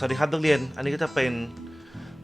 สวัสดีครับนักเรียน อันนี้ก็จะเป็น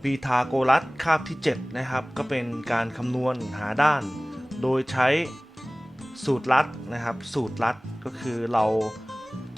ปีทาโกรัสคาบที่ 7 นะครับ ก็เป็นการคำนวณหาด้าน โดยใช้สูตรลัดนะครับ สูตรลัดก็คือเรา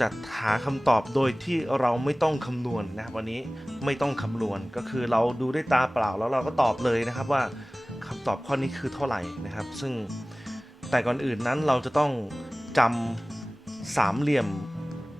จะหาคำตอบโดยที่เราไม่ต้องคำนวณนะครับวันนี้ไม่ต้องคำนวณก็คือเราดูด้วยตาเปล่าแล้วเราก็ตอบเลยนะครับว่าคำตอบข้อนี้คือเท่าไหร่นะครับ ซึ่งแต่ก่อนอื่นนั้นเราจะต้องจำสามเหลี่ยม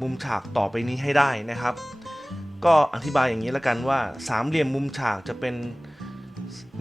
มุมฉากต่อไปนี้ให้ได้นะครับ ก็อธิบายอย่างนี้ล้วกันว่าสามเหลี่ยมมุมฉากจะเป็น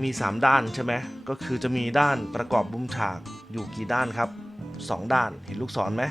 มี 3 ด้านใช่ไหมก็คือจะมีด้านประกอบมุมฉากอยู่กี่ด้านครับ 2 ด้านเห็นลูกศรไหม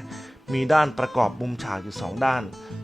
มีด้านประกอบมุมฉากอยู่ 2 ด้าน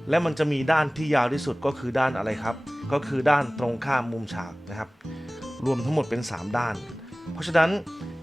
และมันจะมีด้านที่ยาวที่สุดก็คือด้านอะไรครับ ก็คือด้านตรงข้ามมุมฉากนะครับ รวมทั้งหมดเป็น 3 ด้าน เพราะฉะนั้น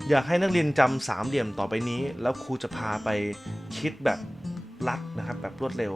อยากให้นักเรียนจำสามเหลี่ยมต่อไปนี้ แล้วครูจะพาไปคิดแบบลัดนะครับแบบรวดเร็ว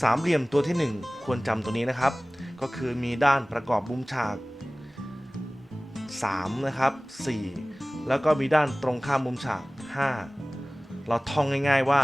สามเหลี่ยมตัวที่ 1 ควรจำตัวนี้นะครับ ก็คือมีด้านประกอบมุมฉาก3นะครับ4 แล้วก็มีด้านตรงข้ามมุมฉาก 5 เราท่องง่ายๆว่า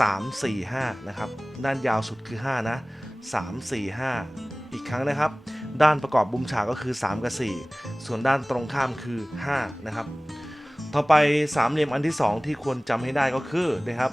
3 4 5นะครับด้านยาวสุดคือ 5 นะ 3 4 5 อีกครั้งนะครับ ด้านประกอบมุมฉากก็คือ 3 กับ 4 ส่วนด้านตรงข้ามคือ 5 นะครับ ต่อไปสามเหลี่ยมอันที่ 2 ที่ควรจำให้ได้ก็คือนะครับ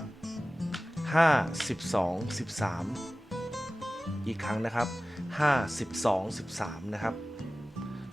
5 12 13 อีกครั้งนะครับ 5 12 13 นะครับ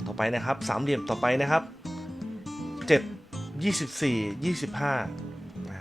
ต่อไปนะครับสามเหลี่ยมต่อไปนะครับ 7 24 25อ่า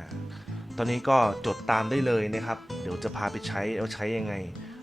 ตอนนี้ก็จดตามได้เลยนะครับ เดี๋ยวจะพาไปใช้แล้วใช้ยังไง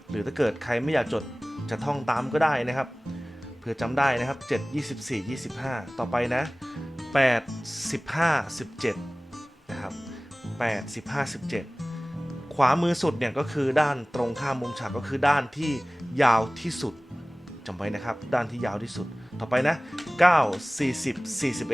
หรือถ้าเกิดใครไม่อยากจดจะท่องตามก็ได้นะครับเผื่อจำได้นะครับ 7 24 25 ต่อไปนะ 8 15 17 นะครับ8 15 17 ขวามือสุดเนี่ยก็คือด้านตรงข้ามมุมฉากก็คือด้านที่ยาวที่สุดจำไว้นะครับ ด้านที่ยาวที่สุด ต่อไปนะ 9 40 41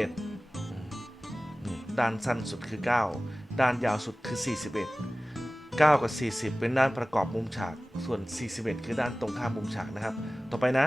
นี่ด้านสั้นสุดคือ 9 ด้านยาวสุดคือ 41 9 กับ 40 เป็นด้านประกอบมุมฉาก ส่วน 41 คือด้านตรงข้ามมุมฉากนะครับ ต่อไปนะ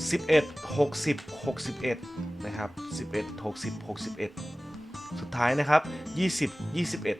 11 60 61 นะครับ 11 60 61 สุดท้ายนะครับ 20 21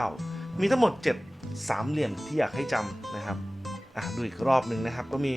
29 มีทั้งหมด 7 สามเหลี่ยมที่อยากให้จำนะครับอะดูอีกรอบหนึ่งนะครับ ก็มี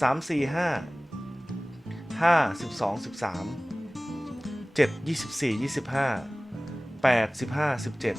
3 4 5 5 12 13 7 24 25 8 15 17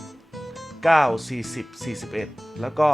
9 40 41 แล้วก็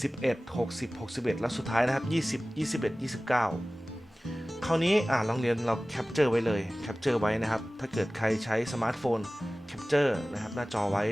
11 60 61 แล้วสุดท้ายนะครับ 20 21 29 คราวนี้อ่าลองเรียนเราแคปเจอร์ไว้เลยแคปเจอร์ไว้นะครับ ถ้าเกิดใครใช้สมาร์ทโฟนแคปเจอร์นะครับหน้าจอไว้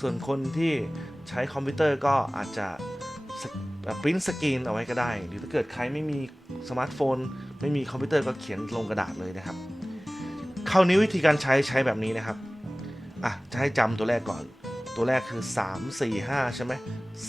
ส่วนคนที่ ใช้คอมพิวเตอร์ก็อาจจะปริ้นสกรีนเอาไว้ก็ได้ หรือถ้าเกิดใครไม่มีสมาร์ทโฟน ไม่มีคอมพิวเตอร์ก็เขียนลงกระดาษเลยนะครับ คราวนี้วิธีการใช้ใช้แบบนี้นะครับ อะ จะให้จำตัวแรกก่อน ตัวแรกคือ 3 4 5 ใช่ไหม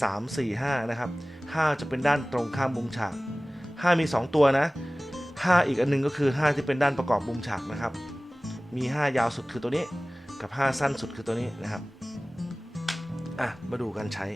3 4 5นะครับ5จะเป็นด้านตรงข้ามมุมฉาก5มี 2 ตัวนะ5อีกอันหนึงก็คือ 5 ที่เป็นด้านประกอบมุมฉากนะครับ มี 5 ยาวสุดคือตัวนี้ กับ 5 สั้นสุดคือตัวนี้นะครับ อะ มาดูกันใช้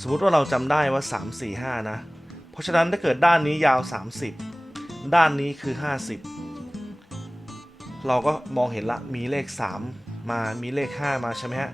สมมุติว่าเราจำได้ว่า 3 4 5 นะ เพราะฉะนั้นถ้าเกิดด้านนี้ยาว 30 ด้านนี้คือ 50 เราก็มองเห็นละมีเลข 3 มามีเลข 5 มาใช่ไหมฮะ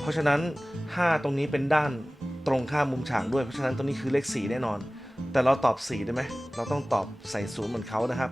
เพราะฉะนั้น 5 ตรงนี้เป็นด้านตรงข้ามมุมฉากด้วย เพราะฉะนั้นตรงนี้คือเลข 4 แน่นอน แต่เราตอบ 4 ได้ไหม เราต้องตอบใส่ศูนย์เหมือนเขานะครับ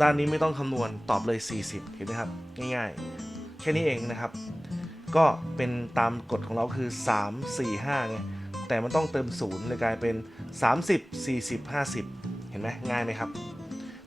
ด้านนี้ไม่ต้องคำนวณตอบเลย 40 เห็นไหมครับ ง่ายๆ แค่นี้เองนะครับ ก็เป็นตามกฎของเราคือ 3 4 5ไงแต่มันต้องเติมศูนย์เลยกลายเป็น 30 40 50 เห็นไหมง่ายไหมครับ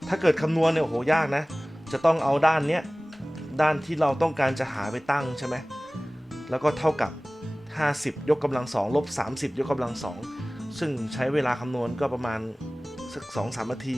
ถ้าเกิดคำนวณเนี่ยโอ้โหยากนะ จะต้องเอาด้านเนี้ยด้านที่เราต้องการจะหาไปตั้งใช่ไหมแล้วก็เท่ากับ 50 ยกกำลัง2ลบ30 ยกกำลัง2ซึ่งใช้เวลาคำนวณก็ประมาณสัก2 3นาที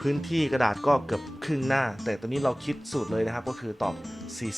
พื้นที่กระดาษก็เกือบครึ่งหน้า แต่ตอนนี้เราคิดสูตรเลยนะครับก็คือตอบ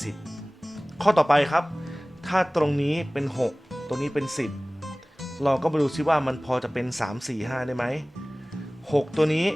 40 ข้อต่อไปครับ ถ้าตรงนี้เป็น 6 ตรงนี้เป็น 10 เราก็มาดูซิว่ามันพอจะเป็น 3 4 5 ได้ไหม 6 ตัวนี้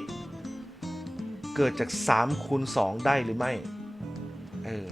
เกิดจาก3คูณ2ได้หรือไม่เออ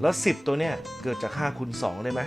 แล้ว 10 ตัวเนี้ยเกิดจาก5คูณ2ได้ไหม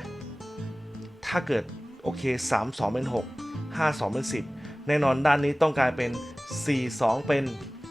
ถ้าเกิดโอเค 3 2 เป็น 6 5 2 เป็น 10 แน่นอนด้านนี้ต้องกลายเป็น 4 2 เป็น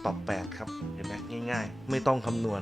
ตอบ8ครับ เห็นไหมง่ายๆ ไม่ต้องคำนวณ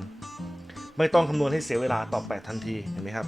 ไม่ต้องคำนวณให้เสียเวลาตอบ8ทันทีเห็นไหมครับ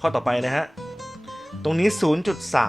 ข้อต่อไปนะฮะ ตรงนี้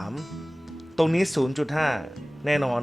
0.3 ตรงนี้ 0.5 แน่นอน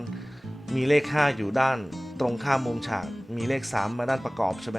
มีเลข 5 อยู่ด้านตรงข้ามมุมฉาก มีเลข 3 มาด้านประกอบใช่ไหม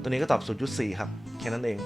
ตัวนี้ก็ตอบ 0.4 ครับ แค่นั้นเอง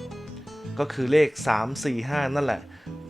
0.4 ก็คือเลข 3 4 5 นั่นแหละ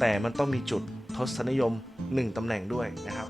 แต่มันต้องมีจุดทศนิยม 1ตำแหน่งด้วยนะครับ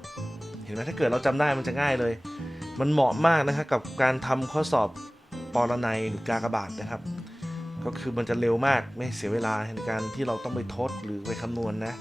เห็นไหมถ้าเกิดเราจำได้มันจะง่ายเลย มันเหมาะมากนะครับกับการทำข้อสอบ ปรนัยหรือกากบาทนะครับ ก็คือมันจะเร็วมากไม่เสียเวลาในการที่เราต้องไปทดหรือไปคำนวณนะ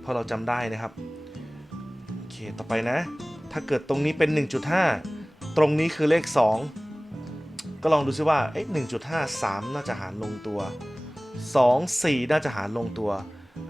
เพราะเราจำได้นะครับโอเคต่อไปนะ ถ้าเกิดตรงนี้เป็น 1.5 ตรงนี้คือเลข 2 ก็ลองดูซิว่าเอ๊ะ1.5 3 น่าจะหารลงตัว 2 4 น่าจะหารลงตัว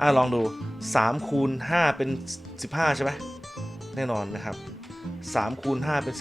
อะลองดู 3 คูณ 5 เป็น 15 ใช่ไหมแน่นอนนะครับ3คูณ5เป็น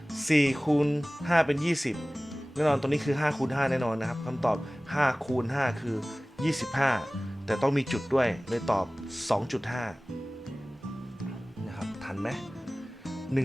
15 4คูณ5เป็น 20 แน่นอนตรงนี้คือ5คูณ5แน่นอนนะครับคำตอบ5คูณ5คือ 25 แต่ต้องมีจุดด้วยเลยตอบ 2.5 นะครับ ทันไหม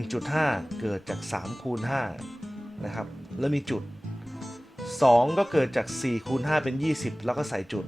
1.5 เกิดจาก3คูณ5นะครับ แล้วมีจุด 2 ก็เกิดจาก4คูณ5เป็น 20 แล้วก็ใส่จุด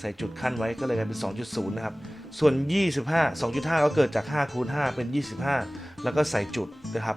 ใส่จุดขั้นไว้ก็เลยกลายเป็น 2.0 นะครับ ส่วน 25 2.5 ก็เกิดจาก5คูณ5เป็น 25 แล้วก็ใส่จุดนะครับ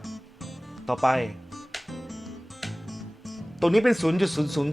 ต่อไป ตรงนี้เป็น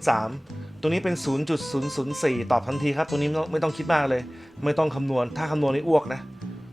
0.003 ตรงนี้เป็น 0.004 ตอบทันทีครับ ตรงนี้ไม่ต้องไม่ต้องคิดมากเลย ไม่ต้องคำนวณ ถ้าคำนวณนี่อ้วกนะ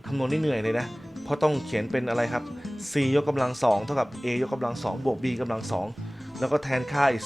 คำนวณนี่เหนื่อยเลยนะ เพราะต้องเขียนเป็นอะไรครับ c ยกกำลัง2เท่ากับ a ยกกำลัง2บวก b กำลัง2แล้วก็แทนค่าอีก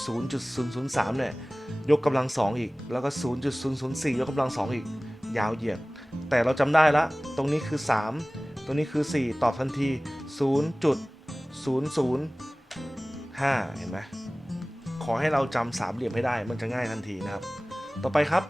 0.003 เนี่ย ยกกำลัง2อีก แล้วก็ 0.004 ยกกำลัง2อีก ยาวเหยียด แต่เราจำได้ละ ตรงนี้คือ 3 ตรงนี้คือ 4 ตอบทันที 0.005 เห็นไหม อให้เราจำสามเหลี่ยมให้ได้ มันจะง่ายทันทีนะครับ ต่อไปครับ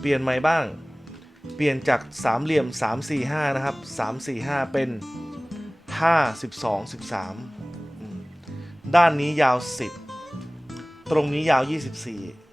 เปลี่ยนใหม่บ้าง เปลี่ยนจากสามเหลี่ยม 3 4 5 นะครับ 3 4 5 เป็น 5 12 13อืมด้านนี้ยาว 10 ตรงนี้ยาว 24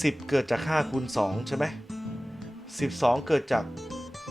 10 เกิดจาก5คูณ2ใช่ไหม12 เกิดจาก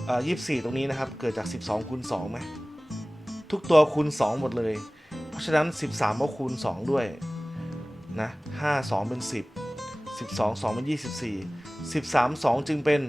เอ่อ24ตรงนี้นะครับ เกิดจาก 12คูณ2ไหมทุกตัวคูณ 2 หมดเลย เพราะฉะนั้น 13ก็คูณ 2 ด้วย นะ5 2เป็น10 12 2เป็น24 13 2จึงเป็น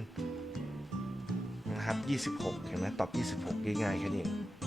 นะครับ26เห็นไหมตอบ26ง่ายๆแค่นี้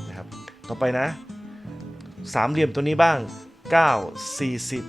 นะครับ ต่อไปนะสามเหลี่ยมตัวนี้บ้าง9 40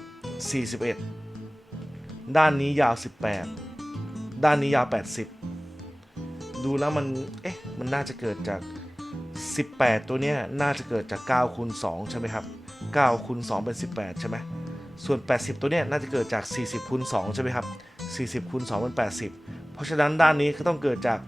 41ด้านนี้ยาว18ด้านนี้ยาว80ดูแล้วมัน เอ๊ะ มันน่าจะเกิดจาก 18 ตัวเนี้ยน่าจะเกิดจาก9คูณ2ใช่ไหมครับ9คูณ2เป็น 18 ใช่ไหม ส่วน 80 ตัวเนี้ยน่าจะเกิดจาก 40คูณ2ใช่ไหมครับ 40คูณ2เป็น80 เพราะฉะนั้นด้านนี้ก็ต้องเกิดจาก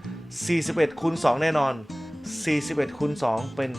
41คูณ2แน่นอน 41คูณ2เป็น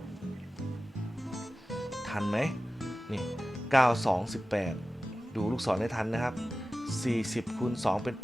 82 ทันไหมนี่ 9 2 18 ดูลูกศรให้ทันนะครับ 40คูณ2เป็น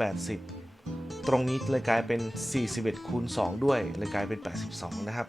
80 ตรงนี้เลยกลายเป็น 41คูณ2ด้วยเลยกลายเป็น 82 นะครับ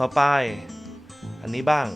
ต่อไปอันนี้บ้าง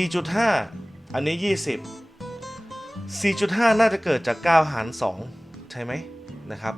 4.5 อันนี้ 20 4.5 น่าจะเกิดจาก 9 หาร 2 ใช่ไหมนะครับ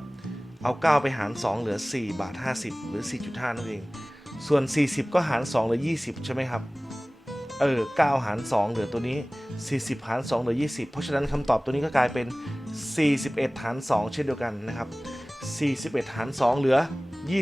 เอา 9 ไปหาร 2 เหลือ 4 บาท 50 หรือ 4.5 นั่นเอง ส่วน 40 ก็หาร 2 เหลือ 20 ใช่ไหมครับ เออ 9 หาร 2 เหลือตัวนี้ 40 หาร 2 เหลือ 20 เพราะฉะนั้นคำตอบตัวนี้ก็กลายเป็น 41 หาร 2 เช่นเดียวกันนะครับ 41 หาร 2 เหลือ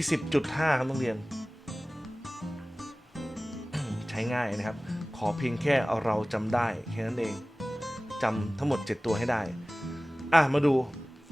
20.5 ครับนักเรียน ใช้ง่ายนะครับ ขอเพียงแค่เอาเราจำได้แค่นั้นเองจำทั้งหมด 7 ตัวให้ได้ อะมาดู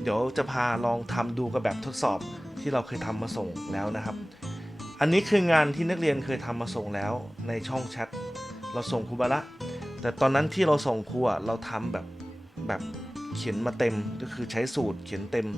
เดี๋ยวจะพาลองทำดูกับแบบทดสอบที่เราเคยทำมาส่งแล้วนะครับ อันนี้คืองานที่นักเรียนเคยทำมาส่งแล้วในช่องแชทเราส่งครูบาละ แต่ตอนนั้นที่เราส่งครูอะเราทำแบบแบบเขียนมาเต็มก็คือใช้สูตรเขียนเต็ม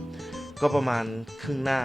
ก็ประมาณครึ่งหน้า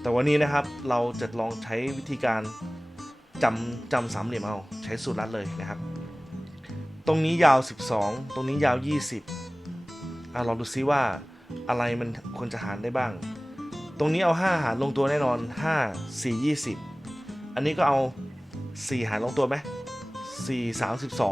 แต่วันนี้นะครับเราจะลองใช้วิธีการ จำจำสามเหลี่ยมเอาใช้สูตรลัดเลยนะครับ ตรงนี้ยาว 12 ตรงนี้ยาว 20อะลองดูซิว่าอะไรมันควรจะหารได้บ้าง ตรงนี้เอา 5 หารลงตัวแน่นอน 5 4 20 อันนี้ก็เอา 4 หารลงตัวไหม4 32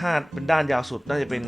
5 เป็นด้านยาวสุดน่าจะเป็น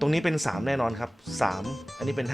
ตรงนี้เป็น 3 แน่นอนครับ 3 อันนี้เป็น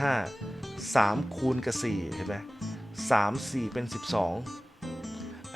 5 3 คูณกับ 4 เห็นไหม3 4 เป็น 12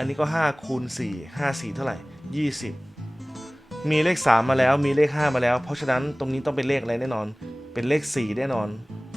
อันนี้ก็5คูณ4 5 4 เท่าไหร่ 20 มีเลข 3 มาแล้วมีเลข 5 มาแล้ว เพราะฉะนั้นตรงนี้ต้องเป็นเลขอะไรแน่นอน เป็นเลข 4 แน่นอน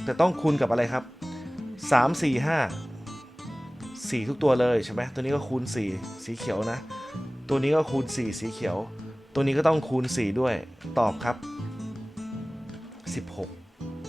แต่ต้องคูณกับอะไรครับสามสี่ห้าสี่ทุกตัวเลยใช่ไหมตัวนี้ก็คูณสี่สีเขียวนะ ตัวนี้ก็คูณสี่สีเขียว ตัวนี้ก็ต้องคูณสี่ด้วย ตอบครับสิบหก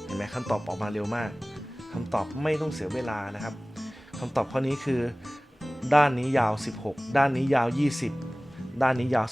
เห็นไหมคำตอบออกมาเร็วมากคำตอบไม่ต้องเสียเวลานะครับคำตอบข้อนี้คือ ด้านนี้ยาว 16 ด้านนี้ยาว 20 ด้านนี้ยาว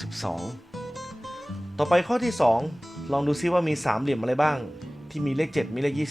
12 ต่อไปข้อที่ 2 ลองดูซิว่ามีสามเหลี่ยมอะไรบ้าง ที่มีเลข 7 มีเลข 24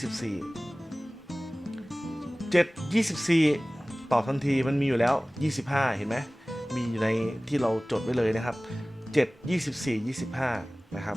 7 24 ตอบทันทีมันมีอยู่แล้ว 25 เห็นไหมมีอยู่ในที่เราจดไว้เลยนะครับ 7 24 25 นะครับ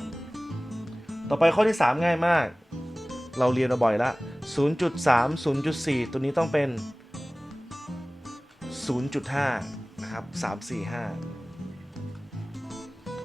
ต่อไปข้อที่ 3 ง่ายมาก เราเรียนมาบ่อยละ0.3 0.4 ตัวนี้ต้องเป็น 0.5 นะครับ 3 4 5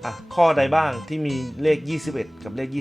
อะ ข้อใดบ้างที่มีเลข 21 กับเลข 29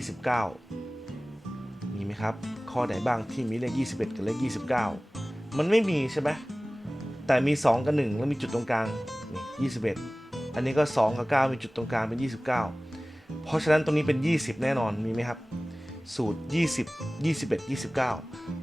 มีไหมครับ ข้อไหนบ้างที่มีเลข 21 กับเลข 29 มันไม่มีใช่ไหมแต่มี 2 กับ 1 แล้วมีจุดตรงกลางนี่21 อันนี้ก็ 2 กับ 9 มีจุดตรงกลางเป็น 29 เพราะฉะนั้นตรงนี้เป็น 20 แน่นอนมีไหมครับ สูตร 20 21 29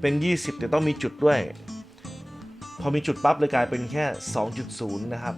เป็น 20 แต่ต้องมีจุดด้วย พอมีจุดปั๊บเลยกลายเป็นแค่ 2.0 นะครับ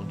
2.0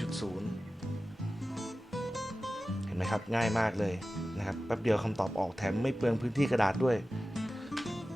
เห็นไหมครับง่ายมากเลยนะครับแป๊บเดียวคำตอบออกแถมไม่เปลืองพื้นที่กระดาษด้วย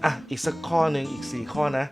อะอีกสักข้อหนึ่งอีก 4 ข้อนะ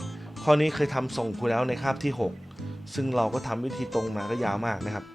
ข้อนี้เคยทำส่งครูแล้วในคาบที่ 6 ซึ่งเราก็ทำวิธีตรงมาก็ยาวมากนะครับ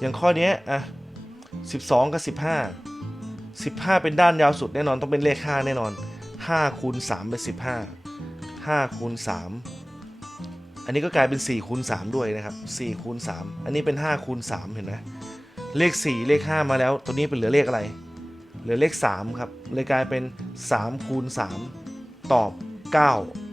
อย่างข้อนี้อะ12 กับ 15 15 เป็นด้านยาวสุดแน่นอนต้องเป็นเลข 5 แน่นอน5คูณ3เป็น15 5คูณ3 อันนี้ก็กลายเป็น4คูณ3ด้วยนะครับ4คูณ3อันนี้เป็น5คูณ3เห็นไหมเลข 4 เลข 5 มาแล้ว ตัวนี้เป็นเหลือเลขอะไร เหลือเลข 3 ครับ เลยกลายเป็น3คูณ3ตอบ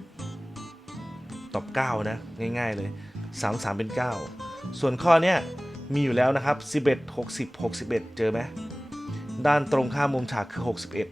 9 ตอบ 9 นะ ง่ายๆเลย 3 3 เป็น 9 ส่วนข้อเนี้ยมีอยู่แล้วนะครับ 11 60 61 เจอไหมด้านตรงข้ามมุมฉากคือ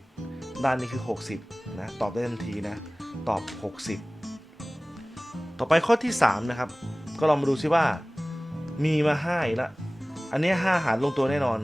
61 ด้านนี้คือ 60 นะ ตอบได้ทันทีนะ ตอบ 60 ต่อไปข้อที่ 3 นะครับ ก็ลองมาดูซิว่า มีมา5อีกละอันนี้5หารลงตัวแน่นอน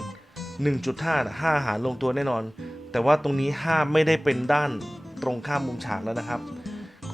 1.5นะ5หารลงตัวแน่นอน แต่ว่าตรงนี้ 5 ไม่ได้เป็นด้านตรงข้ามมุมฉากแล้วนะครับ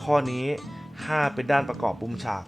ข้อนี้ 5 เป็นด้านประกอบมุมฉาก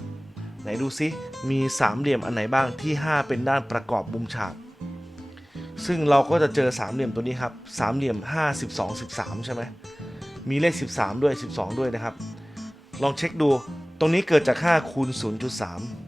ไหนดูซิมีสามเหลี่ยมอันไหนบ้างที่ 5 เป็นด้านประกอบมุมฉาก ซึ่งเราก็จะเจอสามเหลี่ยมตัวนี้ครับสามเหลี่ยม 5 12 13 ใช่ไหมมีเลข 13 ด้วย 12 ด้วยนะครับ ลองเช็คดู ตรงนี้เกิดจาก5คูณ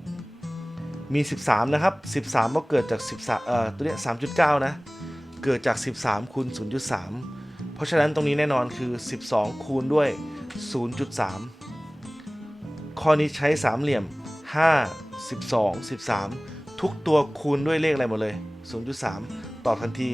0.3 มี 13 นะครับ 13 ก็เกิดจาก 13 เอ่อ ตัวเนี้ย3.9 นะ เกิดจาก 13 คูณ 0.3 เพราะฉะนั้นตรงนี้แน่นอนคือ 12 คูณด้วย 0.3 ข้อนี้ใช้สามเหลี่ยม 5 12 13 ทุกตัวคูณด้วยเลขอะไรหมดเลย 0.3 ตอบทันที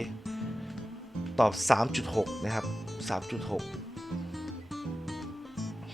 ตอบ 3.6 นะครับ 3.6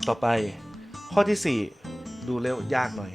ต่อไป ข้อที่ 4 ดูเร็วยากหน่อย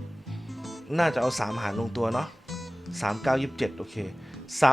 2.7 น่าจะเอา 3 หารลงตัวเนาะ3 9 27 โอเค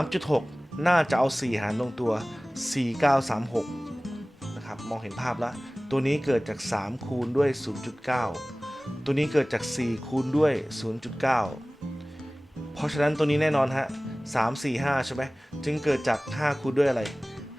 3.6 น่าจะเอา 4 หารลงตัว 4 9 36 นะครับ มองเห็นภาพแล้ว ตัวนี้เกิดจาก 3 คูณด้วย 0.9 ตัวนี้เกิดจาก 4 คูณด้วย 0.9 เพราะฉะนั้นตัวนี้แน่นอนฮะ 3 4 5 ใช่ไหม จึงเกิดจาก 5 คูณด้วยอะไร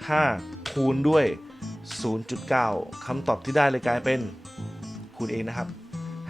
5 คูณด้วย0.9 0.9คำตอบที่ได้เลยกลายเป็นคูณเองนะครับ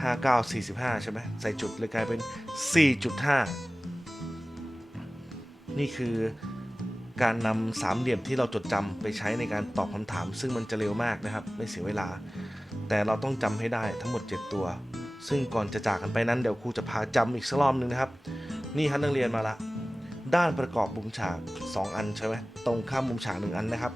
59 45 ใช่ไหมใส่จุดเลยกลายเป็น 4.5 นี่คือการนำสามเหลี่ยมที่เราจดจำไปใช้ในการตอบคำถาม ซึ่งมันจะเร็วมากนะครับ ไม่เสียเวลา แต่เราต้องจำให้ได้ทั้งหมด 7 ตัว ซึ่งก่อนจะจากกันไปนั้นเดี๋ยวครูจะพาจำอีกสักรอบหนึงนะครับ นี่ครับนักเรียนมาละ ด้านประกอบมุมฉาก 2 อันใช่ไหมตรงข้ามมุมฉาก 1 อันนะครับ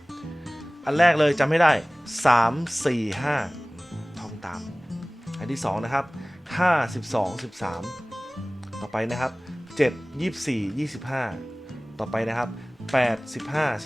อันแรกเลยจำให้ได้ 3 4 5 ท่องตาม อันที่ 2 นะครับ 5 12 13 ต่อไปนะครับ 7 24 25 ต่อไปนะครับ 8 15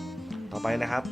17 ต่อไปนะครับ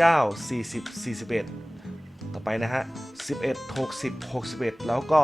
9 40 41 ต่อไปนะฮะ 11 60 61 แล้วก็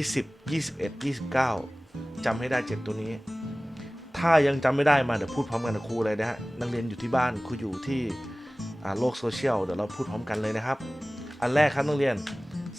20 21 29 จำให้ได้ 7 ตัวนี้ ถ้ายังจำไม่ได้มาเดี๋ยวพูดพร้อมกันกับครูเลยนะฮะ นักเรียนอยู่ที่บ้านครูอยู่ที่ โลกโซเชียลเดี๋ยวเราพูดพร้อมกันเลยนะครับ อันแรกครับนักเรียน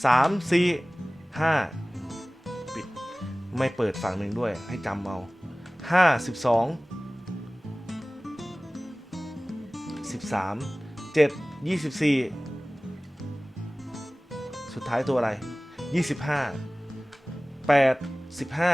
3 4 5 ปิดไม่เปิดฝั่งหนึ่งด้วยให้จำเอา5 12 13 7 24ท้ายตัวอะไรยี่สิบห้าแปดสิบห้า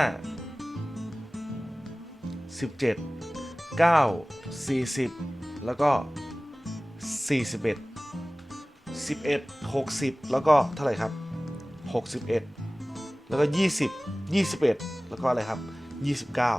สิบเจ็ดเก้าสี่สิบแล้วก็ สี่สิบเอ็ดสิบเอ็ดหกสิบแล้วก็เท่าไหร่ครับหกสิบเอ็ดแล้วก็ยี่สิบยี่สิบเอ็ดแล้วก็อะไรครับยี่สิบเก้า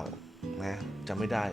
นะจำไม่ได้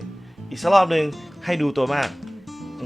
อีกสักรอบหนึ่งให้ดูตัวมาก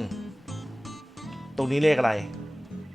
มตรงนี้เลขอะไร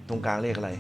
ตรงกลางเลขอะไร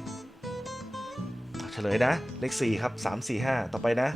เฉลยนะ เลข 4 ครับ 3 4 5 ต่อไปนะ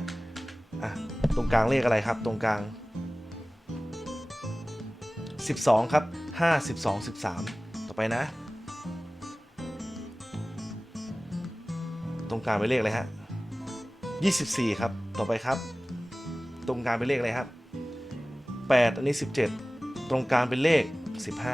อะตรงกลางเลขอะไรครับ ตรงกลาง 12 ครับ 5 12 13ต่อ ไปนะ ตรงกลางเป็นเลขอะไรฮะ24ครับ ต่อไปครับ ตรงกลางเป็นเลขอะไรครับ8อันนี้17ตรงกลางเป็นเลข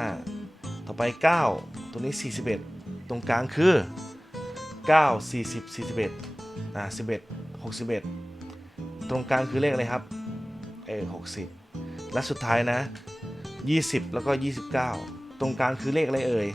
15ต่อไป9ตรงนี้41ตรงกลางคือ9 40 41อ่า11 61ตรงกลางคือเลขอะไรครับเออ60และสุดท้ายนะ 20 แล้วก็ 29 ตรงกลางคือเลขอะไรเอ่ย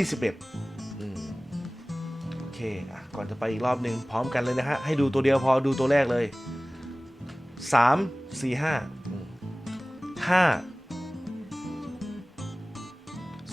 21อืมโอเคอะก่อนจะไปอีกรอบหนึ่งพร้อมกันเลยนะฮะ ให้ดูตัวเดียวพอดูตัวแรกเลย 3 4 5อืม5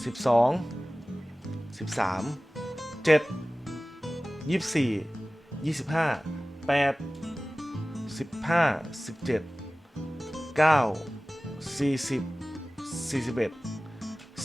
12 13เจ็ดยี่สี่ยี่สิบห้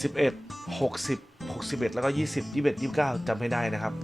าแปดสิบเอ็ดหกสิบหกสิบเอ็ดแล้วก็ยี่สิบยี่สิบเอ็ดยี่สิบเก้าจำให้ได้นะครับ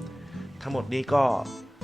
ทั้งหมดนี้ก็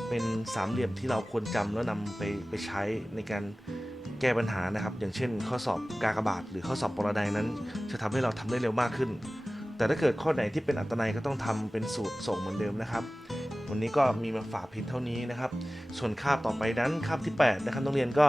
เป็นสามเหลี่ยมที่เราควรจำแล้วนำไปไปใช้ในการแก้ปัญหานะครับ อย่างเช่น ข้อสอบกากบาท หรือข้อสอบปรนัยนั้น จะทำให้เราทำได้เร็วมากขึ้น แต่ถ้าเกิดข้อไหนที่เป็นอัตนัยก็ต้องทำเป็นสูตรส่งเหมือนเดิมนะครับวันนี้ก็มีมาฝากเพียงเท่านี้นะครับ ส่วนคาบต่อไปนั้นคาบที่ 8 นะครับนักเรียนก็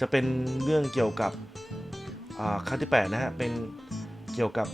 จะเป็นเรื่องเกี่ยวกับคาบที่8นะฮะเป็นเกี่ยวกับ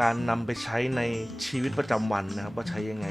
การนำไปใช้ในชีวิตประจำวันนะครับว่าใช้ยังไง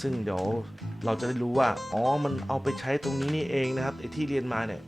ซึ่งเดี๋ยวเราจะได้รู้ว่าอ๋อมันเอาไปใช้ตรงนี้นี่เองนะครับไอ้ที่เรียนมาเนี่ย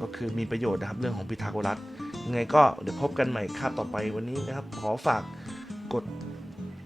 ก็คือมีประโยชน์นะครับเรื่องของพีทาโกรัสยังไงก็เดี๋ยวพบกันใหม่คาบต่อไปวันนี้นะครับ ขอฝากกด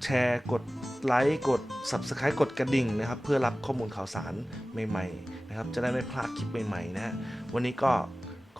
แชร์กดไลค์กด Subscribe กดกระดิ่งนะครับ เพื่อรับข้อมูลข่าวสารใหม่ ๆ นะครับ จะได้ไม่พลาดคลิปใหม่ ๆ นะฮะวันนี้ก็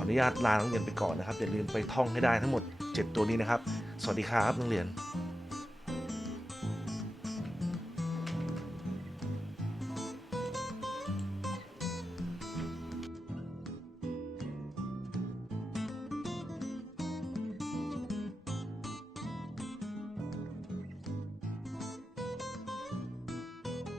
ขออนุญาตลานักเรียนไปก่อนนะครับอย่าลืมไปท่องให้ได้ทั้งหมด 7 ตัวนี้นะครับ สวัสดีครับนักเรียน